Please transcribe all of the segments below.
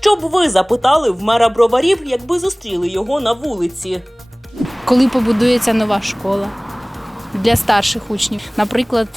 Що б ви запитали в мера броварів, якби зустріли його на вулиці? коли побудується нова школа для старших учнів, наприклад,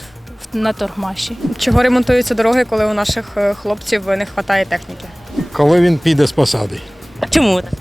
на Торгмаші. Чого ремонтуються дороги, коли у наших е, хлопців не вистачає техніки? коли він піде з посади. Чому так?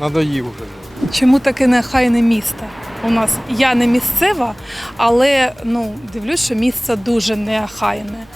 Надоїв уже. Чому таке нехайне місто? У нас я не місцева, але ну дивлюсь, що місце дуже неохайне.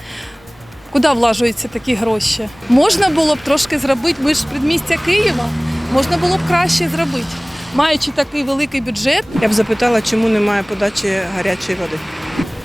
Куди влажуються такі гроші? Можна було б трошки зробити. Ми ж предмістя Києва. Можна було б краще зробити. Маючи такий великий бюджет, Я б запитала, чому немає подачі гарячої води.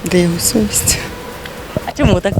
Де його совість? А чому так?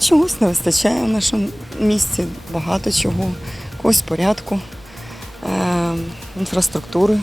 Чогось не вистачає в нашому місті, багато чого, когось порядку, е, інфраструктури,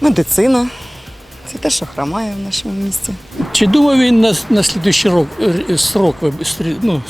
медицина. Це те, що хромає в нашому місті. Чи думав він на, на слідуючий рок, срок, ну,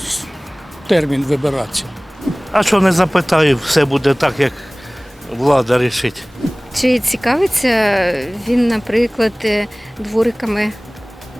термін вибиратися? А що не запитаю, все буде так, як влада рішить. Чи цікавиться він, наприклад, е, двориками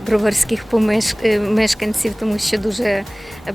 броварських помеш- е, мешканців, тому що дуже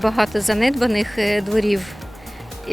багато занедбаних е, дворів.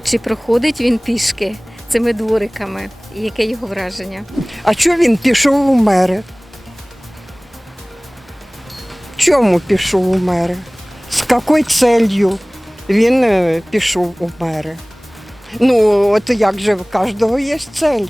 Чи проходить він пішки цими двориками? Яке його враження? А чого він пішов у мери? Чому пішов у мери? З якою целью він е, пішов у мери? Ну, от як же в кожного є цель.